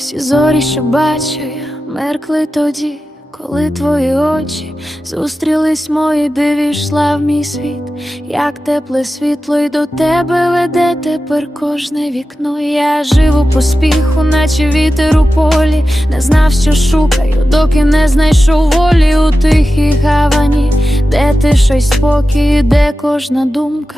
Всі зорі, що бачу я, меркли тоді, коли твої очі зустрілись мої, де війшла в мій світ, як тепле світло, й до тебе веде тепер кожне вікно. Я живу по спіху, наче вітер у полі, не знав, що шукаю, доки не знайшов волі у тихій гавані, де тиша й спокій, де кожна думка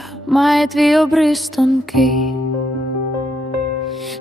має твій обрис тонкий.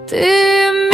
Ти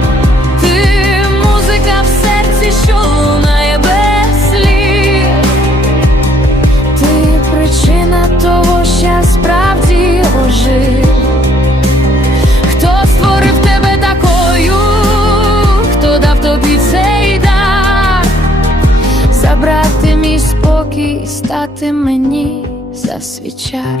стати мені за свічар.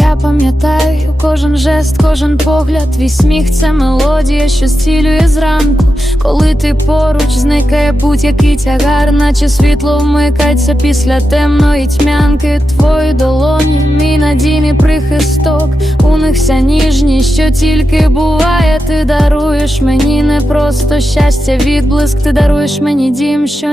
Я пам'ятаю кожен жест, кожен погляд, твій сміх це мелодія, що зцілює зранку. Коли ти поруч зникає будь-який тягар, наче світло вмикається після темної тьмянки. Твої долоні, мій надійний прихисток, у них вся ніжність, що тільки буває. Ти даруєш мені не просто щастя, відблиск, ти даруєш мені дім, що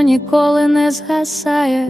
ніколи не згасає.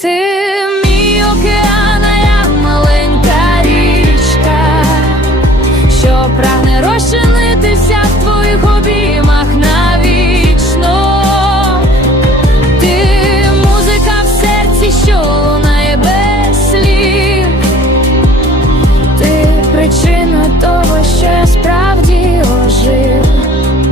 Ти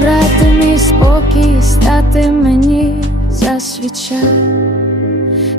забрати мій спокій, стати мені за свіча.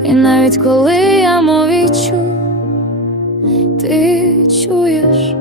І навіть коли я мовічу, ти чуєш,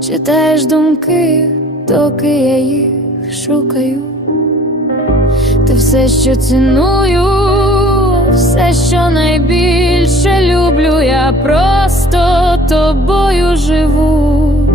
читаєш думки, доки я їх шукаю. Ти все, що ціную, все, що найбільше люблю, я просто тобою живу,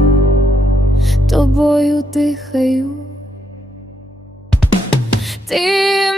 тобою дихаю. Ти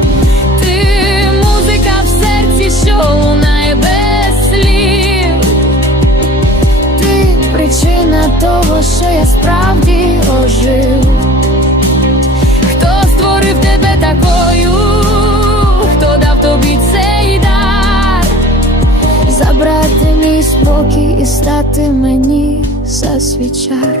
забрати і стати мені за свічар.